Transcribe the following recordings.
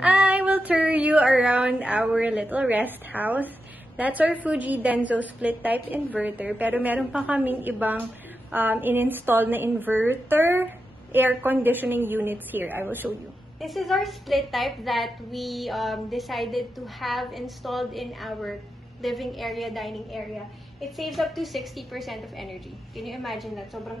I will tour you around our little rest house. That's our Fuji Denso split type inverter. Pero meron pa kaming ibang um, in-install na inverter air conditioning units here. I will show you. This is our split type that we um, decided to have installed in our living area, dining area. It saves up to 60% of energy. Can you imagine that? Sobrang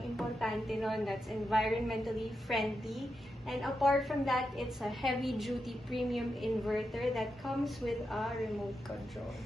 importante nun. That's environmentally friendly. And apart from that, it's a heavy-duty premium inverter that comes with a remote control.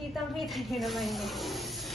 Kitang-kita niyo naman yun.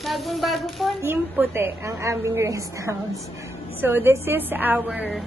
Bagong-bago po. Team puti ang aming rest house. So, this is our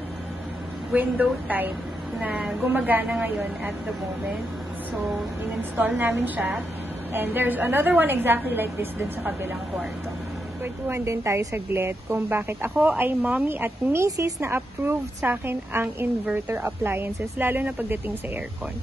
window type na gumagana ngayon at the moment. So, in-install namin siya. And there's another one exactly like this dun sa kabilang kwarto. Kwentuhan din tayo saglit kung bakit ako ay mommy at misis na approved sa akin ang inverter appliances, lalo na pagdating sa aircon.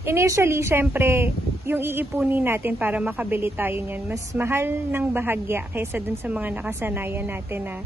Initially, syempre, yung iipunin natin para makabili tayo niyan, mas mahal ng bahagya kaysa dun sa mga nakasanayan natin na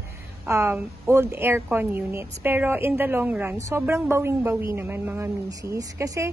um, old aircon units. Pero in the long run, sobrang bawing-bawi naman mga misis. Kasi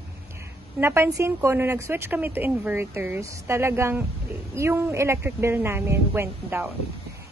napansin ko, nung nag-switch kami to inverters, talagang yung electric bill namin went down.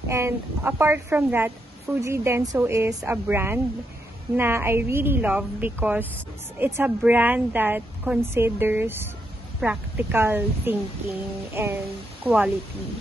And apart from that, Fuji Denso is a brand na I really love because it's a brand that considers practical thinking and quality.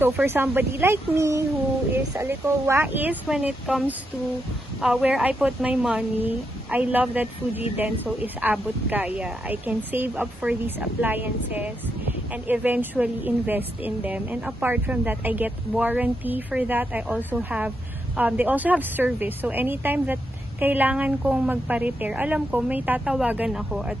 So for somebody like me who is a little wise when it comes to uh, where I put my money, I love that Fuji Denso is abot kaya. I can save up for these appliances and eventually invest in them. And apart from that, I get warranty for that. I also have, um, they also have service. So anytime that kailangan kong magpa-repair, alam ko may tatawagan ako at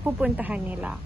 pupuntahan nila.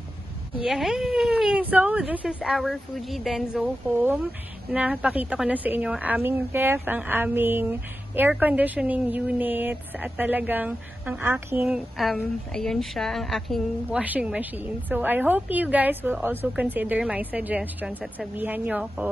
Yay! So, this is our Fuji Denso home. Napakita ko na sa inyo ang aming ref, ang aming air conditioning units, at talagang ang aking, um, ayun siya, ang aking washing machine. So, I hope you guys will also consider my suggestions at sabihan nyo ako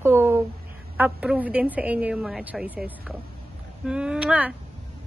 kung approve din sa inyo yung mga choices ko. Mwah!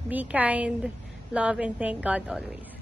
Be kind, love, and thank God always.